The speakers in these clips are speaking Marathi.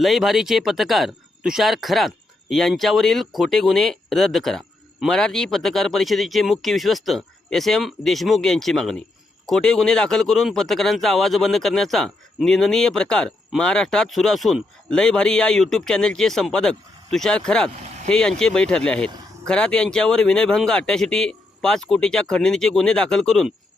लई भारीचे पत्रकार तुषार खरात यांच्यावरील खोटे गुन्हे रद्द करा. मराठी पत्रकार परिषदेचे मुख्य विश्वस्त एस एम देशमुख यांची मागणी. खोटे गुन्हे दाखल करून पत्रकारांचा आवाज बंद करण्याचा निंदनीय प्रकार महाराष्ट्रात सुरू असून लय भारी या यूट्यूब चॅनलचे संपादक तुषार खरात हे यांचे बळी ठरले आहेत. खरात यांच्यावर विनयभंग अट्याशिटी पाच कोटीच्या खंडणीचे गुन्हे दाखल करून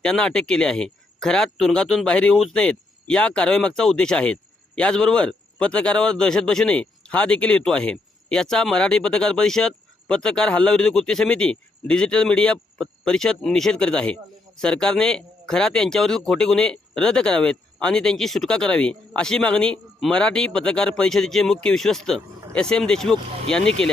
त्यांना अटक केली आहे. खरात तुरुंगातून बाहेर येऊच नयेत या कारवाईमागचा उद्देश आहे. याचबरोबर पत्रकारावर दहशत बसू नये हा देखील हेतू आहे. याचा मराठी पत्रकार परिषद पत्रकार हल्लाविरोधी कृती समिती डिजिटल मीडिया प- परिषद निषेध करीत आहे. सरकारने खरात यांच्यावरील खोटे गुन्हे रद्द करावेत आणि त्यांची सुटका करावी अशी मागणी मराठी पत्रकार परिषदेचे मुख्य विश्वस्त एस एम देशमुख यांनी केली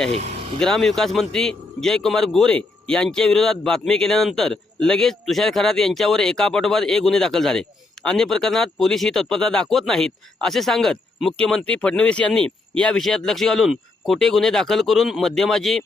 आहे. ग्रामविकास मंत्री जयकुमार गोरे यांच्या विरोधात बातमी केल्यानंतर लगेच तुषार खरात यांच्यावर एकापाठोपाठ एक गुन्हे दाखल झाले. अन्य प्रकरणात पोलीस ही तत्परता दाखवत नाहीत असे सांगत मुख्यमंत्री फडणवीस यांनी या विषयात लक्ष घालून खोटे गुन्हे दाखल करून माध्यमाची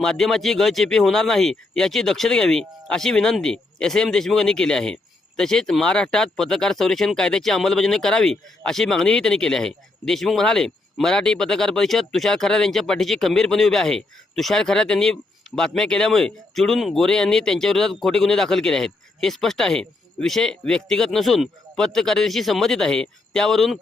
माध्यमाची गळचेपी होणार नाही याची दक्षता घ्यावी अशी विनंती एस एम देशमुख यांनी केली आहे. तसेच महाराष्ट्रात पत्रकार संरक्षण कायद्याची अंमलबजावणी करावी अशी मागणीही त्यांनी केली आहे. देशमुख म्हणाले मराठी पत्रकार परिषद तुषार खरात यांच्या पाठीशी खंबीरपणे उभे आहे. तुषार खरात यांनी बातम्या केल्यामुळे चिडून गोरे यांनी त्यांच्या विरोधात खोटे गुन्हे दाखल केले आहेत. हे स्पष्ट आहे. विषय व्यक्तिगत नसून पत्रकारितेशी संबंधित आहे. त्यावरून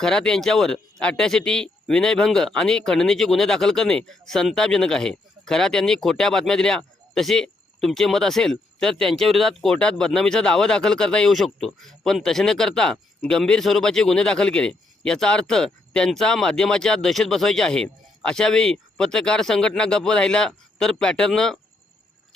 खरात यांच्यावर अट्रॅसिटी विनयभंग आणि खंडणीचे गुन्हे दाखल करणे संतापजनक आहे. खरात यांनी खोट्या बातम्या दिल्या. तसे तुमचे मत असेल तर त्यांच्या विरोधात कोर्टात बदनामीचा दावा दाखल करता येऊ शकतो. पण तसे न करता गंभीर स्वरूपाचे गुन्हे दाखल केले. याचा अर्थ त्यांचा माध्यमाच्या दहशत बसवायची आहे. अशावेळी पत्रकार संघटना गप्प राहिला तर पॅटर्न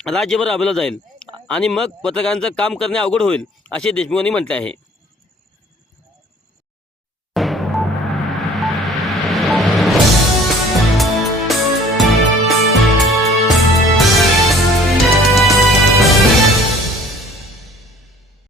राज्यभर राबवलं जाईल. आणि मग पत्रकारांचं काम करणे अवघड होईल असे देशमुखांनी म्हटले आहे.